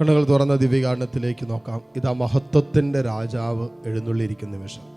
കണ്ണുകൾ തുറന്ന ദിവ്യകാരണത്തിലേക്ക് നോക്കാം. ഇതാ മഹത്വത്തിന്റെ രാജാവ് എഴുന്നള്ളിയിരിക്കുന്ന നിമിഷം.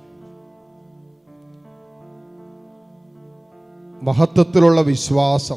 മഹത്വത്തിലുള്ള വിശ്വാസം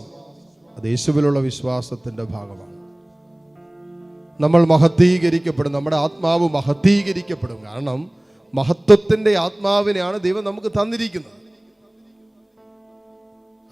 അത് യേശുവിലുള്ള വിശ്വാസത്തിന്റെ ഭാഗമാണ്. നമ്മൾ മഹത്തീകരിക്കപ്പെടും നമ്മുടെ ആത്മാവ് മഹത്തീകരിക്കപ്പെടും. കാരണം മഹത്വത്തിന്റെ ആത്മാവിനെയാണ് ദൈവം നമുക്ക് തന്നിരിക്കുന്നത്.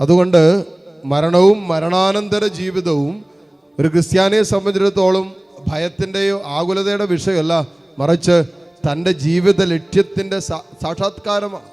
അതുകൊണ്ട് മരണവും മരണാനന്തര ജീവിതവും ഒരു ക്രിസ്ത്യാനിയെ സംബന്ധിച്ചിടത്തോളം ഭയത്തിന്റെയോ ആകുലതയുടെ വിഷയമല്ല മറിച്ച് തന്റെ ജീവിത ലക്ഷ്യത്തിന്റെ സാക്ഷാത്കാരമാണ്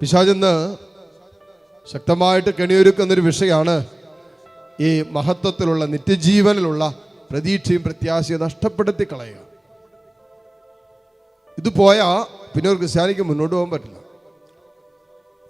പിശാചെന്ന് ശക്തമായിട്ട് കെണിയൊരുക്കുന്നൊരു വിഷയമാണ് ഈ മഹത്വത്തിലുള്ള നിത്യജീവനിലുള്ള പ്രതീക്ഷയും പ്രത്യാശയും നഷ്ടപ്പെടുത്തി കളയുക ഇത് പോയാൽ പിന്നെ ഒരു ക്രിസ്ത്യാനിക്ക് മുന്നോട്ട് പോകാൻ പറ്റില്ല.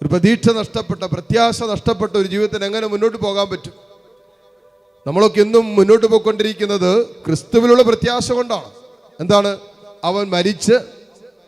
ഒരു പ്രതീക്ഷ നഷ്ടപ്പെട്ട പ്രത്യാശ നഷ്ടപ്പെട്ട ഒരു ജീവിതത്തിന് എങ്ങനെ മുന്നോട്ട് പോകാൻ പറ്റും? നമ്മളൊക്കെ എന്നും മുന്നോട്ട് പോയിക്കൊണ്ടിരിക്കുന്നത് ക്രിസ്തുവിലുള്ള പ്രത്യാശ കൊണ്ടാണ്. എന്താണ്? അവൻ മരിച്ച്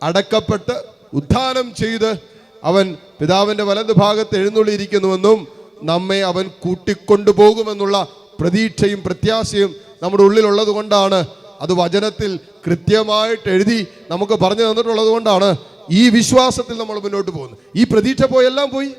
അടക്കപ്പെട്ട് ഉദ്ധാനം ചെയ്ത് അവൻ പിതാവിന്റെ വലത് ഭാഗത്ത് എഴുന്നള്ളിയിരിക്കുന്നുവെന്നും നമ്മെ അവൻ കൂട്ടിക്കൊണ്ടുപോകുമെന്നുള്ള പ്രതീക്ഷയും പ്രത്യാശയും നമ്മുടെ ഉള്ളിലുള്ളത് കൊണ്ടാണ്. അത് വചനത്തിൽ കൃത്യമായിട്ട് എഴുതി നമുക്ക് പറഞ്ഞു തന്നിട്ടുള്ളത് കൊണ്ടാണ് ഈ വിശ്വാസത്തിൽ നമ്മൾ മുന്നോട്ട് പോകുന്നത്. ഈ പ്രതീക്ഷ പോയെല്ലാം പോയി.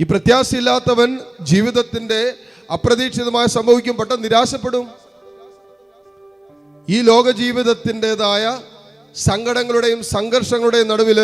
ഈ പ്രത്യാശയില്ലാത്തവൻ ജീവിതത്തിന്റെ അപ്രതീക്ഷിതമായി സംഭവിക്കും പെട്ടെന്ന് നിരാശപ്പെടും. ഈ ലോക ജീവിതത്തിന്റെതായ സങ്കടങ്ങളുടെയും സംഘർഷങ്ങളുടെയും നടുവിൽ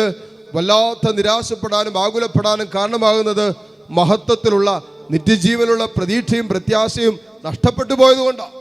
വല്ലാത്ത നിരാശപ്പെടാനും ആകുലപ്പെടാനും കാരണമാകുന്നത് മഹത്വത്തിലുള്ള നിത്യജീവനുള്ള പ്രതീക്ഷയും പ്രത്യാശയും നഷ്ടപ്പെട്ടു പോയതുകൊണ്ടാണ്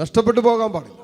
നഷ്ടപ്പെട്ടു പോകാൻ പാടില്ല.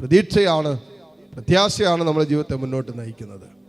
പ്രതീക്ഷയാണ് പ്രത്യാശയാണ് നമ്മുടെ ജീവിതത്തെ മുന്നോട്ട് നയിക്കുന്നത്.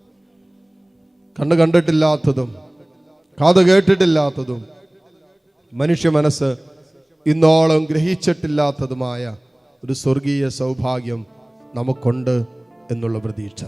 കണ്ണ് കണ്ടിട്ടില്ലാത്തതും കാത് കേട്ടിട്ടില്ലാത്തതും മനുഷ്യ മനസ്സ് ഇന്നോളം ഗ്രഹിച്ചിട്ടില്ലാത്തതുമായ ഒരു സ്വർഗീയ സൗഭാഗ്യം നമുക്കുണ്ട് എന്നുള്ള പ്രതീക്ഷ.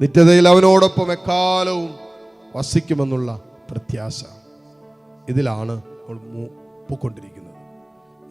നിത്യതയിൽ അവനോടൊപ്പം എക്കാലവും വസിക്കുമെന്നുള്ള പ്രത്യാശ ഇതിലാണ് നമ്മൾ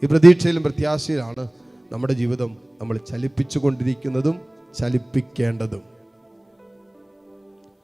ഈ പ്രതീക്ഷയിലും പ്രത്യാശയിലാണ് നമ്മുടെ ജീവിതം നമ്മൾ ചലിപ്പിച്ചു കൊണ്ടിരിക്കുന്നതും ചലിപ്പിക്കേണ്ടതും.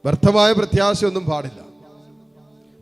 വ്യർത്ഥമായ പ്രത്യാശയൊന്നും പാടില്ല.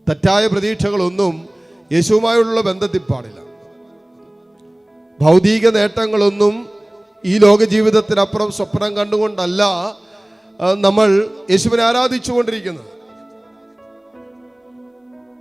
തെറ്റായ പ്രതീക്ഷകളൊന്നും യേശുവുമായുള്ള ബന്ധത്തിൽ പാടില്ല. ഭൗതിക നേട്ടങ്ങളൊന്നും ഈ ലോക ജീവിതത്തിനപ്പുറം സ്വപ്നം കണ്ടുകൊണ്ടല്ല നമ്മൾ യേശുവിനെ ആരാധിച്ചുകൊണ്ടിരിക്കുന്നത്.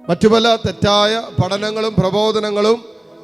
മറ്റു പല തെറ്റായ പഠനങ്ങളും പ്രബോധനങ്ങളും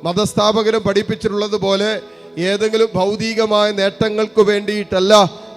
മതസ്ഥാപകരും പഠിപ്പിച്ചിട്ടുള്ളതുപോലെ ഏതെങ്കിലും ഭൗതികമായ നേട്ടങ്ങൾക്ക് വേണ്ടിയിട്ടല്ല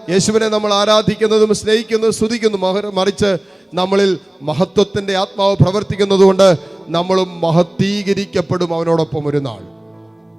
യേശുവിനെ നമ്മൾ ആരാധിക്കുന്നതും സ്നേഹിക്കുന്നതും സ്തുതിക്കുന്നു മഹ- മറിച്ച് നമ്മളിൽ മഹത്വത്തിന്റെ ആത്മാവ് പ്രവർത്തിക്കുന്നതുകൊണ്ട് നമ്മളും മഹത്തീകരിക്കപ്പെടും അവനോടൊപ്പം ഒരു നാൾ.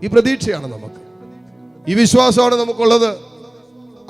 ഈ പ്രതീക്ഷയാണ് നമുക്ക്. ഈ വിശ്വാസമാണ് നമുക്കുള്ളത്.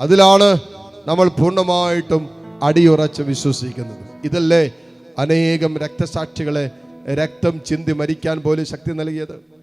അതിലാണ് നമ്മൾ പൂർണമായിട്ടും അടിയുറച്ച് വിശ്വസിക്കുന്നത്. ഇതല്ലേ അനേകം രക്തസാക്ഷികളെ രക്തം ചിന്തി മരിക്കാൻ പോലും ശക്തി നൽകിയത്?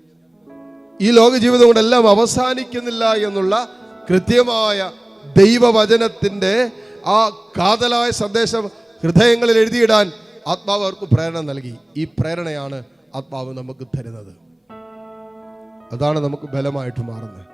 ഈ ലോക ജീവിതം കൊണ്ടെല്ലാം അവസാനിക്കുന്നില്ല എന്നുള്ള കൃത്യമായ ദൈവവചനത്തിന്റെ ആ കാതലായ സന്ദേശം ഹൃദയങ്ങളിൽ എഴുതിയിടാൻ ആത്മാവ് അവർക്ക് പ്രേരണ നൽകി. ഈ പ്രേരണയാണ് ആത്മാവ് നമുക്ക് തരുന്നത്. അതാണ് നമുക്ക് ബലമായിട്ട് മാറുന്നത്.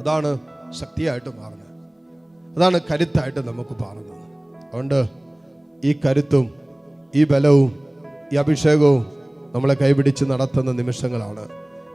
അതാണ് ശക്തിയായിട്ട് മാറുന്നത്. അതാണ് കരുത്തായിട്ട് നമുക്ക് മാറുന്നത്. അതുകൊണ്ട് ഈ കരുത്തും ഈ ബലവും ഈ അഭിഷേകവും നമ്മളെ കൈപിടിച്ച് നടത്തുന്ന നിമിഷങ്ങളാണ്.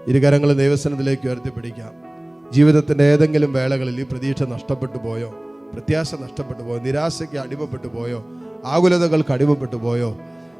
ഇരുകരങ്ങൾ ദൈവസനത്തിലേക്ക് ഉയർത്തിപ്പിടിക്കാം. ജീവിതത്തിന്റെ ഏതെങ്കിലും വേളകളിൽ ഈ പ്രതീക്ഷ നഷ്ടപ്പെട്ടു പോയോ? പ്രത്യാശ നഷ്ടപ്പെട്ടു പോയോ? നിരാശയ്ക്ക് അടിമപ്പെട്ടു പോയോ? ആകുലതകൾക്ക് അടിമപ്പെട്ടു പോയോ?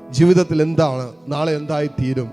ജീവിതത്തിൽ എന്താണ്? നാളെ എന്തായി തീരും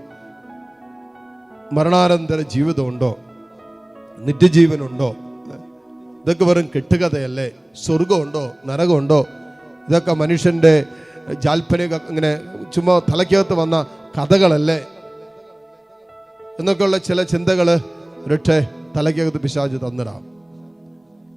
മരണാനന്തര ജീവിതമുണ്ടോ? നിത്യജീവനുണ്ടോ? ഇതൊക്കെ വെറും കെട്ടുകഥയല്ലേ? സ്വർഗമുണ്ടോ നരകമുണ്ടോ? ഇതൊക്കെ മനുഷ്യന്റെ ജാൽപ്പനിക ഇങ്ങനെ ചുമ്മാ തലയ്ക്കകത്ത് വന്ന കഥകളല്ലേ? എന്നൊക്കെയുള്ള ചില ചിന്തകൾ ഒരൊട്ടെ തലയ്ക്കകത്ത് പിശാജ് തന്നിടാം.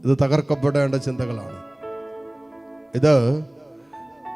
ഇത് തകർക്കപ്പെടേണ്ട ചിന്തകളാണ്. ഇത്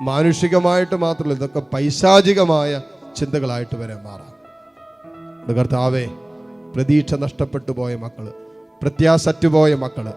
മാനുഷികമായിട്ട് മാത്രമല്ല ഇതൊക്കെ പൈശാചികമായ ചിന്തകളായിട്ട് വരെ മാറാം. ഇത് കർത്താവേ പ്രതീക്ഷ നഷ്ടപ്പെട്ടു പോയ മക്കൾ പ്രത്യാസറ്റുപോയ മക്കൾ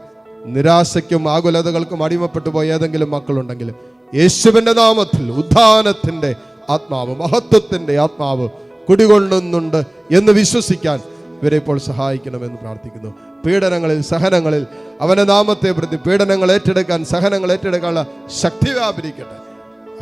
നിരാശയ്ക്കും ആകുലതകൾക്കും അടിമപ്പെട്ടു പോയ ഏതെങ്കിലും മക്കളുണ്ടെങ്കിൽ യേശുവിന്റെ നാമത്തിൽ ഉദ്ധാനത്തിന്റെ ആത്മാവ് മഹത്വത്തിന്റെ ആത്മാവ് കുടികൊള്ളുന്നുണ്ട് എന്ന് വിശ്വസിക്കാൻ ഇവരെ ഇപ്പോൾ സഹായിക്കണമെന്ന് പ്രാർത്ഥിക്കുന്നു. പീഡനങ്ങളിൽ സഹനങ്ങളിൽ അവന്റെ നാമത്തെ പ്രതി പീഡനങ്ങൾ ഏറ്റെടുക്കാൻ സഹനങ്ങൾ ഏറ്റെടുക്കാനുള്ള ശക്തി വ്യാപരിക്കട്ടെ.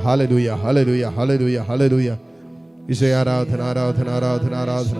ഹലലൂയ ഹലലൂയ ഹലലൂയ ഹലലൂയ ഈശോയെ ആരാധന ആരാധന ആരാധന ആരാധന.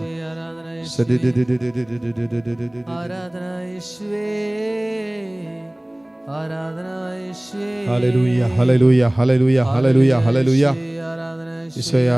ഹലലൂയ ഹലലൂയ ഹലലൂയ ഹലലൂയ ഹലലൂയ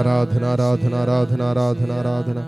ആരാധന ആരാധന ആരാധന ആരാധന ആരാധന ആരാധന.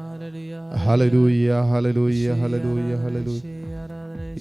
ഹലലൂയ ഹലലൂയ ഹലലൂയ ഹലലൂയ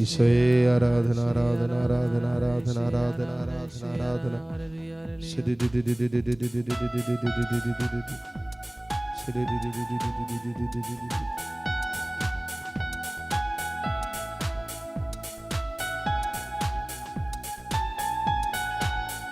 ഈശോയെ ആരാധന ആരാധന ആരാധന ആരാധന ആരാധന ആരാധന ആരാധന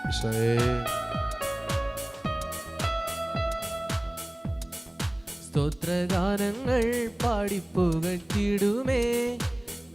ഈശോയെ സ്തോത്രഗാനങ്ങൾ പാടിപ്പുകിടുമേ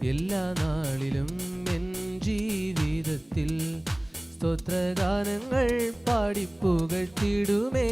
എല്ലാ നാളിലും എൻ ജീവിതത്തിൽ സ്തോത്രഗാനങ്ങൾ പാടിപ്പുകിടുമേ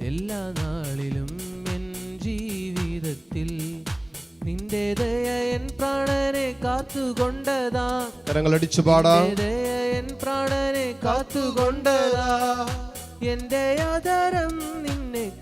എല്ലാ നാളിലും എൻ ജീവിതത്തിൽ നിന്റെ ദയ എൻ പ്രാണനെ കാത്തുകൊണ്ടതാ. കരങ്ങളടിച്ചു അടിച്ചു പാടാ ദയ എൻ പ്രാണനെ കാത്തുകൊണ്ടതാ. എന്റെ ആദരം നിന്നെ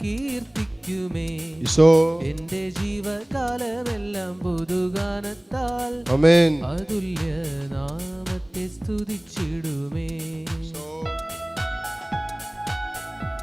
കീർത്തിക്കുമേ ഈശോ. എന്റെ ജീവകാലമെല്ലാം പുതുഗാനത്താൽ ആമേൻ. അതുല്യ നാമത്തെ സ്തുതിച്ചിടുമേ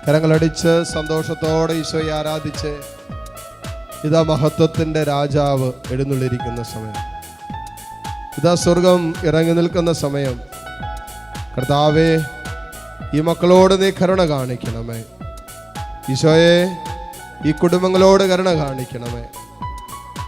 കരങ്ങളടിച്ച് സന്തോഷത്തോടെ ഈശോയെ ആരാധിച്ച് ഇതാ മഹത്വത്തിന്റെ രാജാവ് എഴുന്നള്ളിരിക്കുന്ന സമയം. ഇതാ സ്വർഗം ഇറങ്ങി നിൽക്കുന്ന സമയം. കർത്താവേ ഈ മക്കളോട് നീ കരുണ കാണിക്കണമേ. ഈശോയെ ഈ കുടുംബങ്ങളോട് കരുണ കാണിക്കണമേ.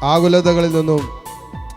ആകുലതകളിൽ നിന്നും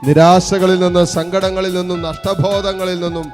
നിരാശകളിൽ നിന്നും സങ്കടങ്ങളിൽ നിന്നും നഷ്ടബോധങ്ങളിൽ നിന്നും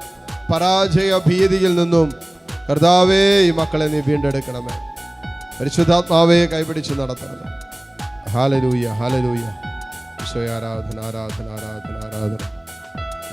പരാജയ ഭീതിയിൽ നിന്നും കർത്താവേ ഈ മക്കളെ നീ വീണ്ടെടുക്കണമേ. പരിശുദ്ധാത്മാവേ കൈപിടിച്ച് നടത്തണമേ. ഹാലലൂയ ഹാലലൂയ. ഈശോയെ ആരാധന ആരാധന ആരാധന ആരാധന.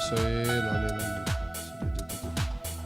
നന്ദി നന്ദി.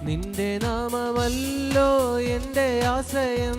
നിന്റെ നാമമല്ലോ എന്റെ ആശ്രയം.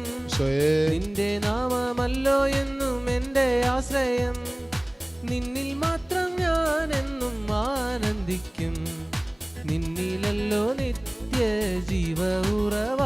നിന്റെ നാമമല്ലോ എന്നും എന്റെ ആശ്രയം. നിന്നിൽ മാത്രം ഞാൻ എന്നും ആനന്ദിക്കും. നിന്നിലല്ലോ നിത്യ ജീവ ഉറവ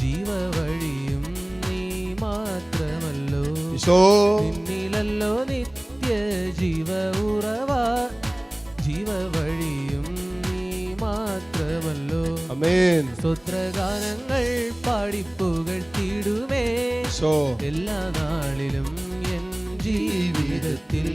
ജീവ വഴിയും നീ മാത്രമല്ലോ. നിന്നിലല്ലോ നിത്യ ജീവ അമേൻ സ്തോത്രഗാനങ്ങൾ പാടിപ്പുകഴ്ത്തിടുമേ ഈശോ എല്ലാ നാളിലും എൻ ജീവിതത്തിൽ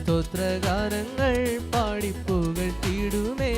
സ്തോത്രഗാനങ്ങൾ പാടിപ്പുകഴ്ത്തിടുമേ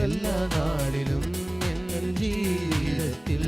എല്ലാ നാളിലും എൻ ജീവിതത്തിൽ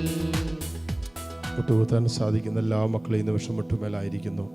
മുട്ടുകുത്താൻ സാധിക്കുന്ന എല്ലാ മക്കളെയും നിമിഷം മുട്ടുമേലായിരിക്കുന്നു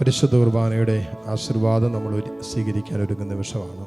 പരിശുദ്ധ കുർബാനയുടെ ആശീർവാദം നമ്മൾ ഒരു- സ്വീകരിക്കാൻ ഒരുങ്ങുന്ന നിമിഷമാണ്.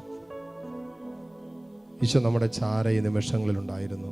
ഈശോ നമ്മുടെ ചാര ഈ നിമിഷങ്ങളിലുണ്ടായിരുന്നു.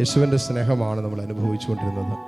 യേശുവിന്റെ സ്നേഹമാണ് നമ്മൾ അനുഭവിച്ചുകൊണ്ടിരുന്നത്.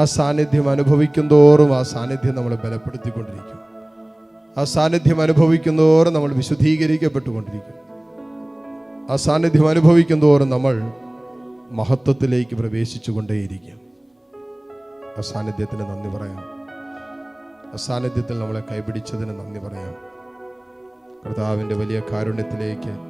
ആ സാന്നിധ്യം അനുഭവിക്കും തോറും ആ സാന്നിധ്യം നമ്മൾ ബലപ്പെടുത്തിക്കൊണ്ടിരിക്കും. ആ സാന്നിധ്യം അനുഭവിക്കും തോറും നമ്മൾ വിശുദ്ധീകരിക്കപ്പെട്ടുകൊണ്ടിരിക്കും. ആ സാന്നിധ്യം അനുഭവിക്കും തോറും നമ്മൾ മഹത്വത്തിലേക്ക് പ്രവേശിച്ചു കൊണ്ടേയിരിക്കും ആ സാന്നിധ്യത്തിന് നന്ദി പറയാം. ആ സാന്നിധ്യത്തിൽ നമ്മളെ കൈപിടിച്ചതിന് നന്ദി പറയാം. കർത്താവിന്റെ വലിയ കാരുണ്യത്തിലേക്ക്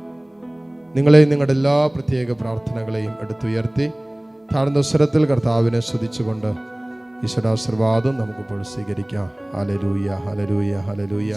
നിങ്ങളെ നിങ്ങളുടെ എല്ലാ പ്രത്യേക പ്രാർത്ഥനകളെയും എടുത്തുയർത്തി താഴ്ന്ന സ്വരത്തിൽ കർത്താവിനെ സ്തുതിച്ചുകൊണ്ട് ഈശ്വരാശീർവാദം നമുക്കിപ്പോൾ സ്വീകരിക്കാം. ഹലലൂയ ഹലലൂയ ഹലലൂയ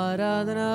ആരാധനാ